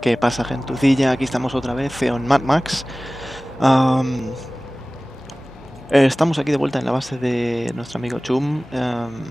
¿Qué pasa, gentucilla? Aquí estamos otra vez en Mad Max. Eh, estamos aquí de vuelta en la base de nuestro amigo Chum. Am,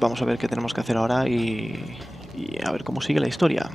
vamos a ver qué tenemos que hacer ahora y, y a ver cómo sigue la historia.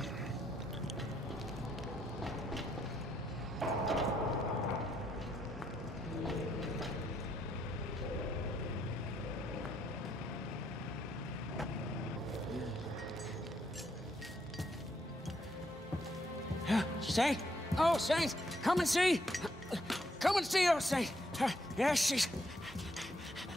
Oh, Uh, yes, she's.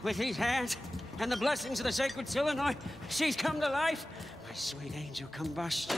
With these hands and the blessings of the sacred Illinois, she's come to life. My sweet angel combustion.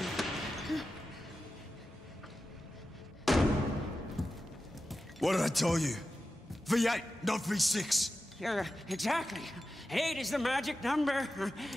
What did I tell you? V8, not V6. You're uh, exactly. Eight is the magic number.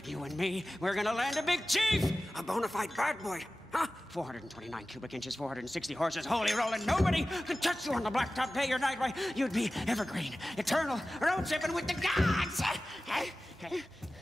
You and me, we're gonna land a big chief, a bona fide bad boy. Huh? 429 cubic inches, 460 horses, holy rolling. Nobody could touch you on the blacktop day or night. Why, you'd be evergreen, eternal, road tripping with the gods.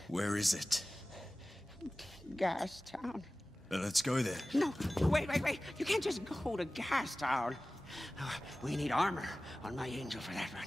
Where is it? Gas Town. Uh, let's go there. No, wait, wait, wait. You can't just go to Gas Town. Uh, We need armor on my angel for that run.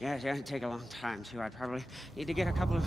Yes, yeah, it'd take a long time, too. I'd probably need to get a couple of...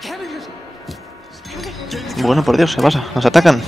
Scavengers! Bueno, por Dios, ¿qué pasa? ¿Nos atacan?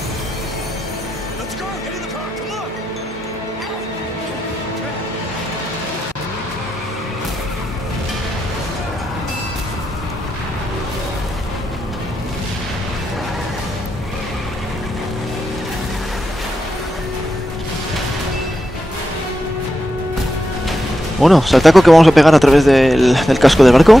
Bueno, saltaco que vamos a pegar a través del, casco del barco.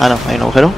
Ah, no, hay un agujero.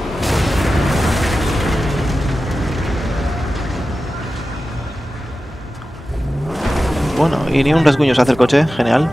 Bueno, y ni un rasguño se hace el coche, genial.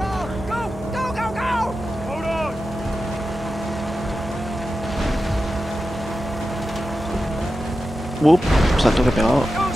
Up, salto que he pegado.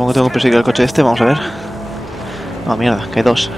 Supongo que tengo que perseguir el coche este, vamos a ver. Ah, mierda, que dos.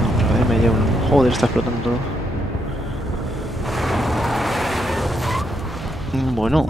Vamos a ver, me llevo un... Joder, está explotando todo. Bueno,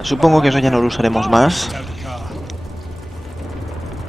supongo que eso ya no lo usaremos más. Out the car.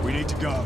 We need to go.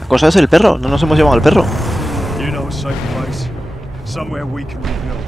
La cosa es el perro, no nos hemos llevado al perro. You know a safe place. Somewhere we can rebuild.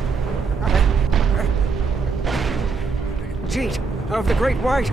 Jeet, of the Great White,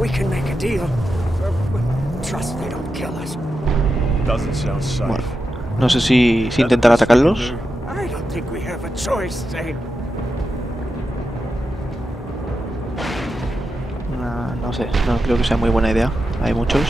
we can make a deal. Trust they don't kill us. Doesn't sound safe. Bueno, no sé si, si intentar atacarlos. I don't think we have a choice, Zane. No, no sé, no creo que sea muy buena idea. Hay muchos.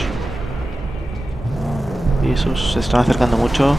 Y esos se están acercando mucho.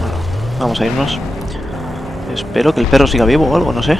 Bueno, vamos a irnos. Espero que el perro siga vivo o algo, no sé.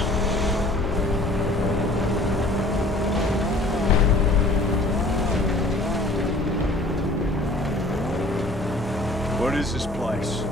What is this place?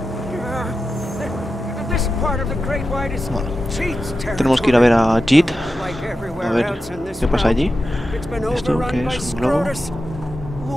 This part of the Great White is Bueno, tenemos que ir a ver a everywhere A ver, ¿qué pasa allí? ¿Esto by es? ¿Un globo?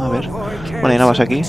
A ver. Bueno, hay navas aquí.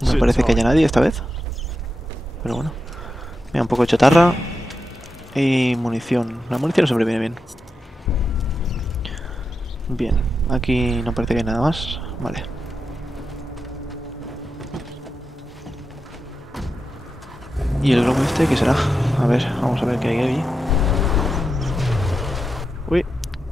No parece que haya nadie esta vez. Pero bueno. Mira, un poco de chatarra. Y munición. La munición siempre viene bien. Bien. Aquí no parece que hay nada más. Vale. ¿Y el globo este qué será? A ver, vamos a ver qué hay ahí.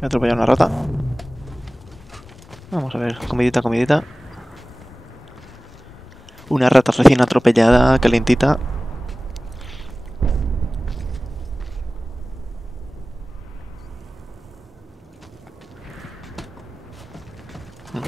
He atropellado una rata. Vamos a ver, comidita, comidita. Una rata recién atropellada, calentita.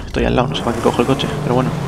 Estoy al lado, no sé para qué cojo el coche, pero bueno.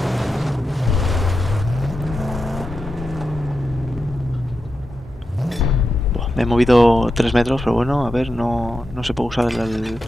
He movido 3 metros, pero bueno, a ver, no, no se puede usar el, el,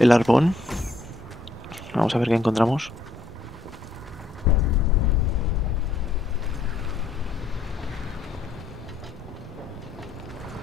el arbón. Vamos a ver qué encontramos.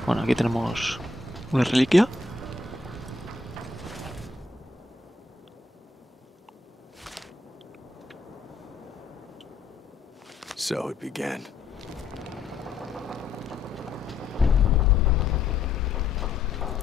Bueno, aquí tenemos una reliquia. So it began.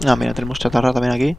Ah, mira, tenemos chatarra también aquí.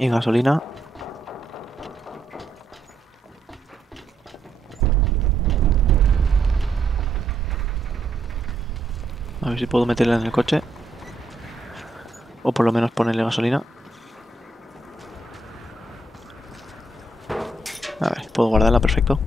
Y gasolina. A ver si puedo meterla en el coche. O por lo menos ponerle gasolina. A ver, puedo guardarla, perfecto.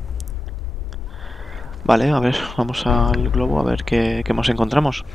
Vale, a ver, vamos al globo a ver qué, qué más encontramos.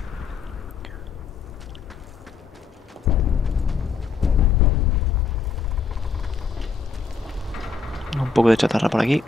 Un poco de chatarra por aquí.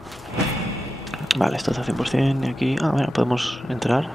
Vale, esto está 100% y aquí... Ah, bueno, podemos entrar.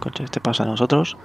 Coche este pasa a nosotros.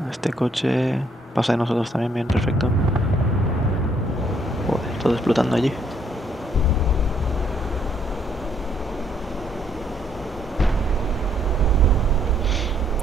Mm. Este coche pasa de nosotros también, bien, perfecto. Joder, todo explotando allí.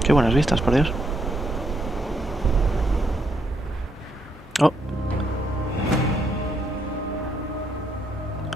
Qué buenas vistas, por Dios. Oh.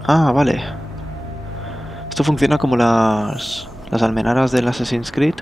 Ah, vale. Esto funciona como las, las almenaras del Assassin's Creed.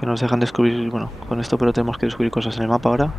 Que nos dejan descubrir, bueno, con esto pero tenemos que descubrir cosas en el mapa ahora.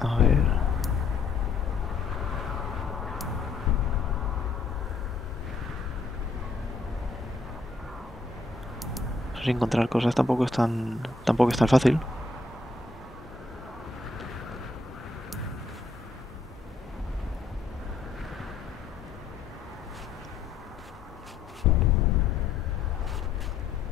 A ver. Encontrar cosas tampoco es tan, tampoco es tan fácil.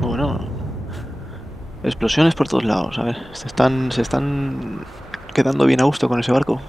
Bueno, explosiones por todos lados. A ver, se están, se están quedando bien a gusto con ese barco.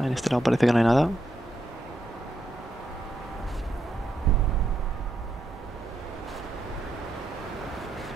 En este lado parece que no hay nada.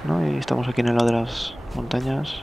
¿No? Y estamos aquí en el lado de las montañas.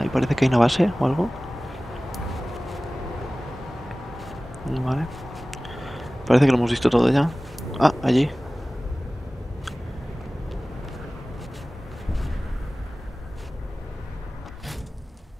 Ahí parece que hay una base o algo. Vale. Parece que lo hemos visto todo ya. Ah, allí.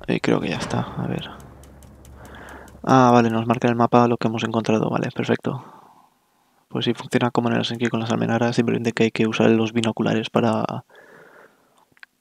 Y creo que ya está. A ver. Ah, vale, nos marca en el mapa lo que hemos encontrado. Vale, perfecto. Pues sí, funciona como en el Senki con las almenaras, simplemente que hay que usar los binoculares para...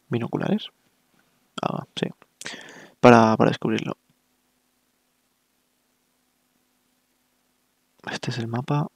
¿Binoculares? Ah, sí. Para, para descubrirlo. Este es el mapa.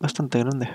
Bastante grande.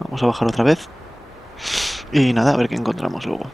Vamos a bajar otra vez. Y nada, a ver qué encontramos luego.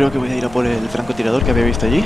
Creo que voy a ir a por el francotirador que había visto allí.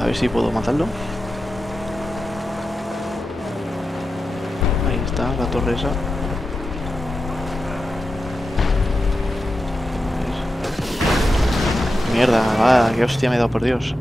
A ver si puedo matarlo. Ahí está, la torre esa. Mierda, va, qué hostia me he dado, por Dios.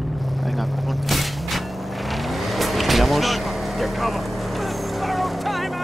Venga, cojón. Tiramos. Borrowed time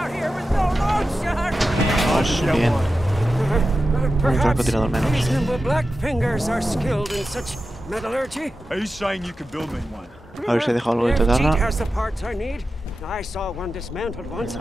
Un francotirador menos. These nimble black fingers are skilled in such metallurgy. Are you saying you can build me one? A ver si he dejado algo de chatarra. No,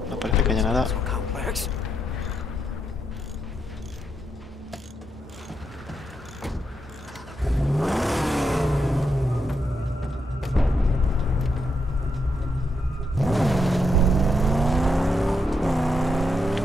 no parece que haya nada. So complex.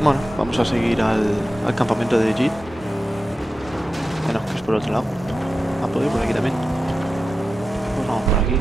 Bueno, vamos a seguir al, al campamento de Jit. Por otro lado. Puedo ir por aquí también. Pues vamos por aquí.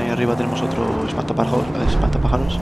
Ahí arriba tenemos otro espantapájaros. espantapájaros.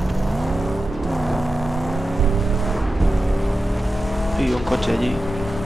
Y un coche allí.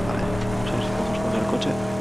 Vale, vamos a ver si podemos poner el coche.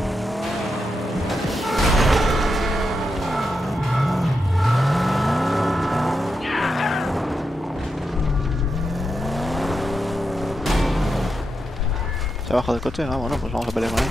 ¿Se ha bajado del coche? Ah, bueno, pues vamos a pelear con él.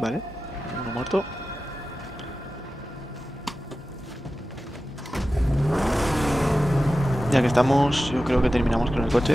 Vale, uno muerto. Ya que estamos, yo creo que terminamos con el coche.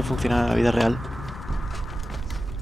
Esto funciona en la vida real.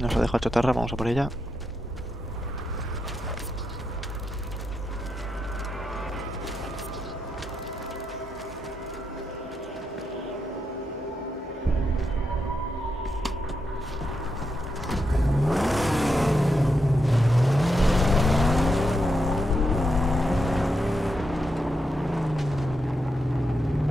Nos ha dejado chatarra, vamos a por ella.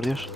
Por Dios.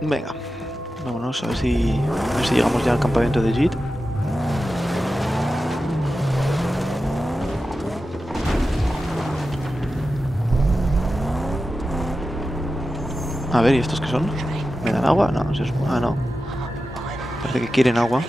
Venga, vámonos a ver si, a ver si llegamos ya al campamento de Jit. A ver, ¿y estos qué son? ¿Me dan agua? No, se supo- ah, no. Parece que quieren agua.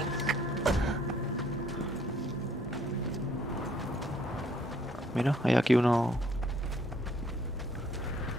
Mira, hay aquí uno...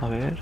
A ver...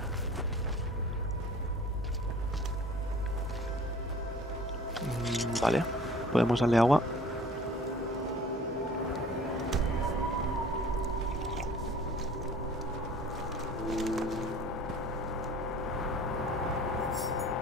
Mm, Vale, podemos darle agua.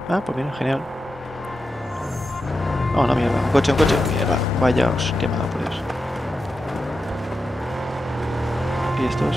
Ah, pues mira, genial. Oh, no, mierda, un coche, un coche, mierda. Vaya, os quemado por Dios. Y estos,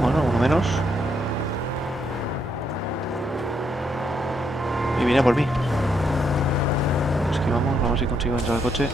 bueno, uno menos. Y viene por mí. Esquivamos, vamos a ver si consigo entrar al coche.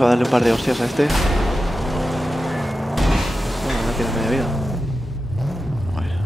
Vamos a darle un par de hostias a este. Bueno, no tiene media vida.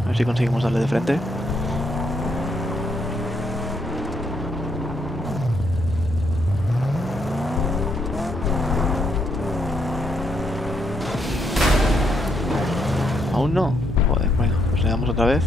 A ver, si conseguimos darle de frente. Aún no. Joder, bueno, pues le damos otra vez.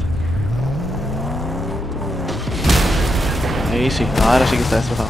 Ahí sí, ahora sí que está destrozado.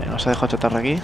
Eh, nos ha dejado chatarra aquí.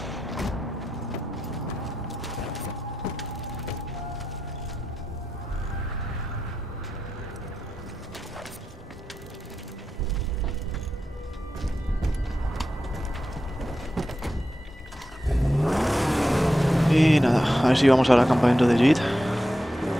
Si vamos al campamento de JIT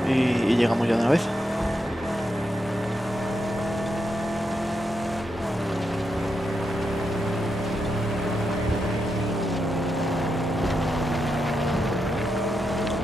y, llegamos ya de una vez.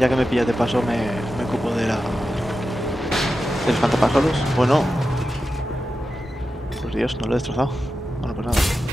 Ya que me pillas de paso, me, me ocupo de la. de los cantapájaros. Bueno. Pues Dios, no lo he destrozado. Bueno, pues nada.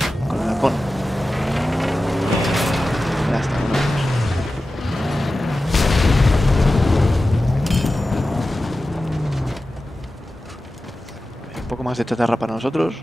Más de chatarra para nosotros.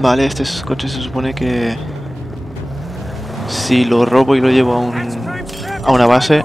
Vale, este es- coche se supone que si lo robo y lo llevo a, un, a una base,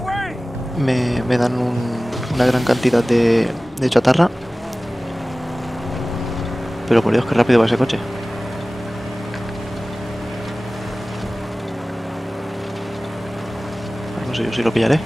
me, me dan un- una gran cantidad de, de chatarra. Pero por Dios, qué rápido va ese coche. No sé yo si lo pillaré.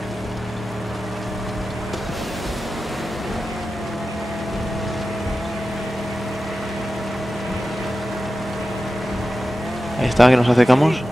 Ahí está, que nos acercamos.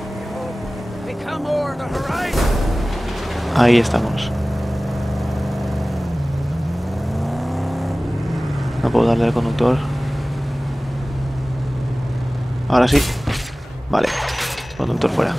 Ahí estamos. Puedo darle al conductor. Ahora sí. Vale. Conductor fuera.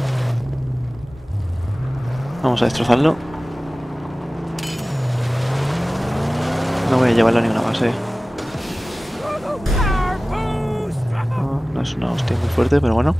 Vamos a destrozarlo. No voy a llevarlo a ninguna base. No, no es una hostia muy fuerte, pero bueno.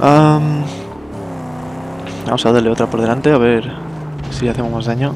Am, vamos a darle otra por delante, a ver si hacemos más daño.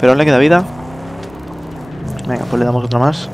Pero le queda vida. Venga, pues le damos otra más.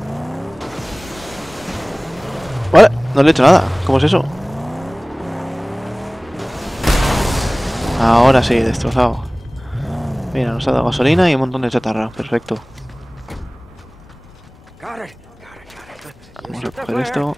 Vale, no le he hecho nada. ¿Cómo es eso? Ahora sí, destrozado. Mira, nos ha dado gasolina y un montón de chatarra. Perfecto. Vamos a coger esto.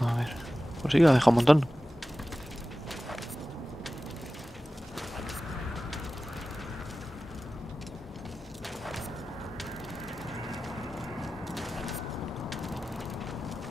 A ver. Pues sí, ha dejado un montón.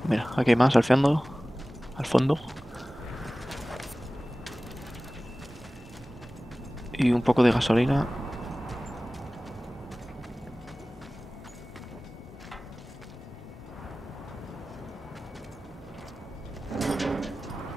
Mira, aquí hay más al fondo. Al fondo. Y un poco de gasolina.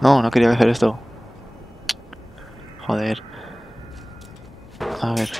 No, no quería hacer esto. Joder. A ver.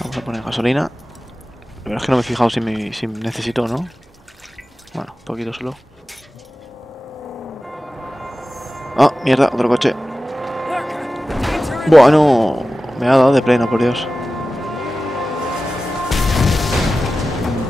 Vamos a poner gasolina. Es que no me he fijado si, me, si necesito o no. Bueno, un poquito solo. Ah, mierda, otro coche. Bueno, me ha dado de pleno, por Dios.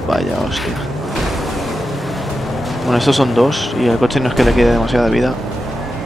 Vaya hostia. Bueno, estos son dos y el coche no es que le quede demasiada vida.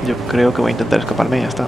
Yo creo que voy a intentar escaparme y ya está.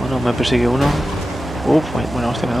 Bueno, me persigue uno. Uf, bueno, hostia, me!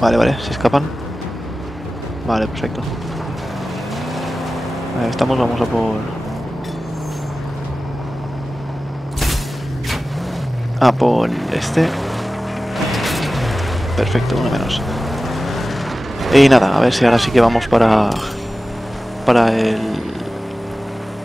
Vale, vale, se escapan. Vale, perfecto. Ahí estamos, vamos a por... A por este. Perfecto, uno menos. Y nada, a ver si ahora sí que vamos para para el,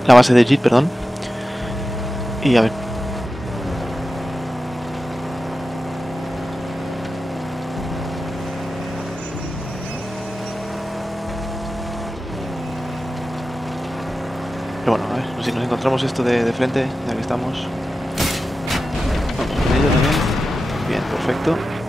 la base de JIT, perdón. Y a ver. Pero bueno, a ver, si nos encontramos esto de, de frente, ya que estamos. Vamos con ello también. Bien, perfecto.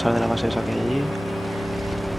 Pasar de la base esa que hay allí.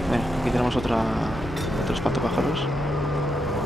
Bueno, aquí tenemos otra, otro espantapájaros.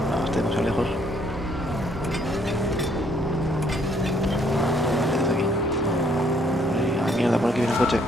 No, está demasiado lejos. Desde aquí. Mierda, por aquí viene un coche.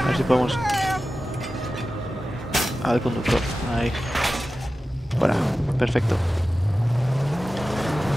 A ver si podemos... Al conductor. Ahí. Perfecto.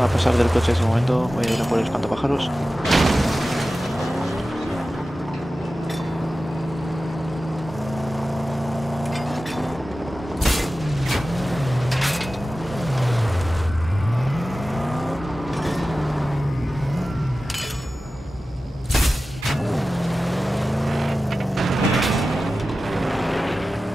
Va a pasar del coche en ese momento. Voy a ir a por el. It's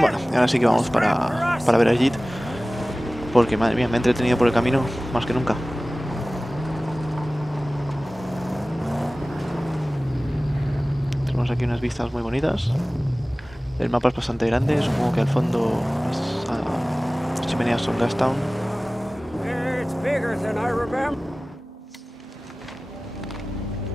Bueno, ahora sí que vamos para, para ver a Jit. Porque, madre mía, me he entretenido por el camino más que nunca. Tenemos aquí unas vistas muy bonitas. El mapa es bastante grande, supongo que al fondo las, ah, chimeneas son Gastown.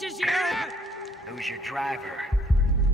Who beseeches you. Who's your driver?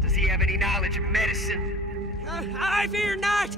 Does he have any knowledge of medicine? Uh, I fear not.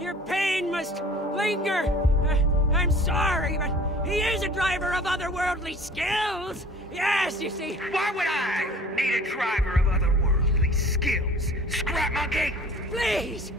Your pain must linger. Uh, I'm sorry, but he is a driver of otherworldly skills. Yes, you see. Why would I need a driver of otherworldly skills? Scrap monkey! Please,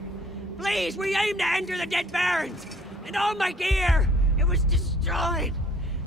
please, we aim to enter the Dead Barrens, and all my gear, it was destroyed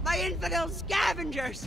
by infidel scavengers,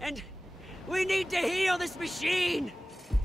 and we need to heal this machine.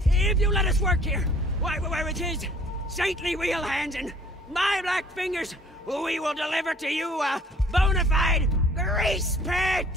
If you let us work here, why, why with his saintly wheel hands and my black fingers, we will deliver to you a bona fide grease pit.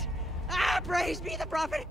Ah, praise be the prophet.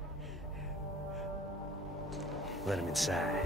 Let him inside.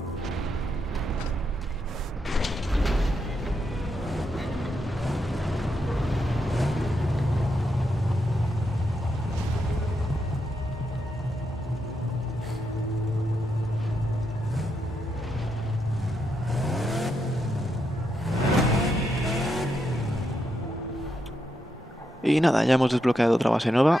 Y nada, ya hemos desbloqueado otra base nueva.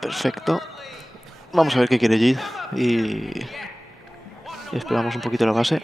Perfecto. Vamos a ver qué quiere Jid y... y esperamos un poquito la base.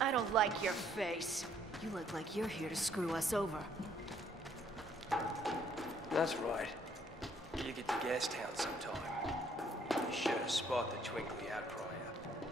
I don't like your face. You look like you're here to screw us over. That's right. You get to Gastown sometime. You sure spot the twinkly eye prior.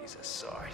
He's a sight.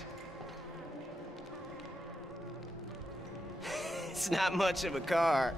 It's not much of a car.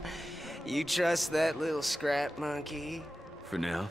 You trust that little scrap monkey? For now,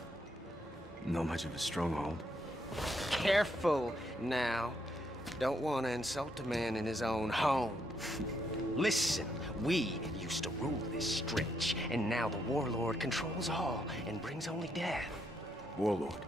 not much of a stronghold. Careful now. Don't want to insult a man in his own home. Listen, We used to rule this stretch, and now the warlord controls all and brings only death. Warlord.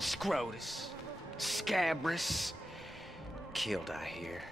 Scrotus, Scabrous, killed, I hear.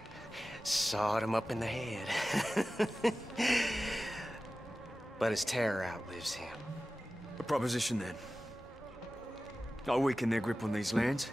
Sawed him up in the head. but his terror outlives him. A proposition then. I'll weaken their grip on these lands.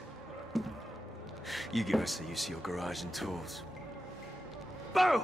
You give us the use of your garage and tools. Boom!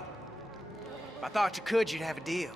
If I thought you could, you'd have a deal.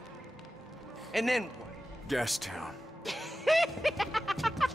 And then what? Gastown.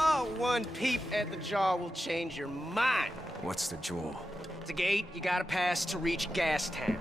Oh, one peep at the jaw will change your mind. What's the jaw? It's a gate you gotta pass to reach Gastown.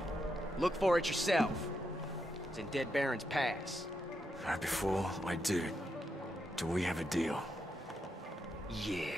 Look for it yourself. It's in Dead Baron's Pass. Right before I do, do we have a deal? Yeah.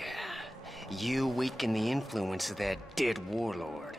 You weaken the influence of that dead warlord.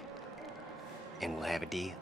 And we'll have a deal.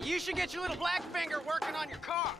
You should get your little black finger working on your car.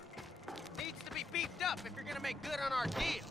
Needs to be beefed up if you're gonna make good on our deal.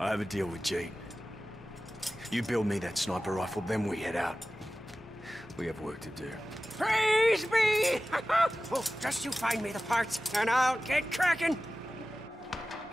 I have a deal with Jane. You build me that sniper rifle, then we head out. We have work to do. Praise be! oh, just you find me the parts, and I'll get cracking.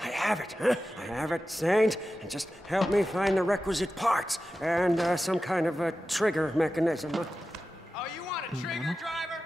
I have it, huh? I have it, Saint. And just help me find the requisite parts and uh, some kind of a trigger mechanism. huh? Oh, you want a trigger driver?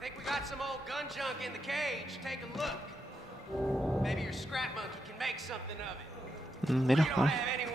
Think we got some old gun junk in the cage? Take a look. Maybe your scrap monkey can make something of it. Mm, Mira,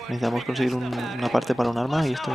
necesitamos conseguir un- una parte para un arma y esto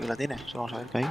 que la tiene. So, vamos a ver qué hay.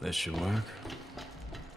This should work.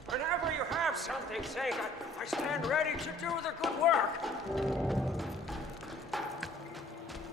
Whenever you have something, Saint, I, I stand ready to do the good work.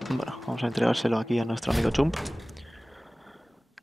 Bueno, vamos a entregárselo aquí a nuestro amigo Chump.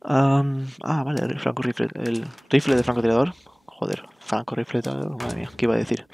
Am, ah, vale, el franco rifle, el rifle de francotirador. Joder, franco rifle, madre mía, ¿qué iba a decir?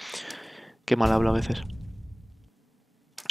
Qué mal hablo a veces.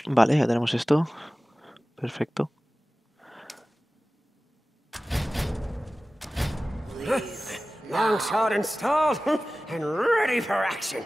Vale, ya tenemos esto. Perfecto. Longshot installed and ready for action.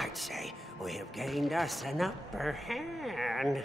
I'd say we have gained us an upper hand.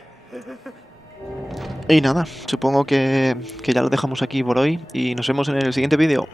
Y nada, supongo que, que ya lo dejamos aquí por hoy y nos vemos en el siguiente vídeo.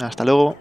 Hasta luego.